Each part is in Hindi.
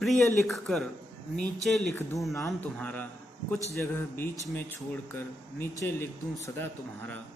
प्रिय लिखकर नीचे लिख दूँ नाम तुम्हारा, कुछ जगह बीच में छोड़कर नीचे लिख दूँ सदा तुम्हारा।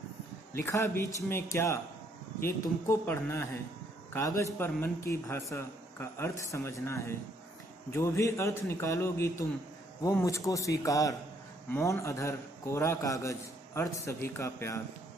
लिखा बीच में क्या, ये तुमको पढ़ना है। कागज़ पर मन की भाषा का अर्थ समझना है। जो भी अर्थ निकालोगी तुम, वो मुझको स्वीकार। मौन अधर, कोरा कागज़, अर्थ सभी का प्यार।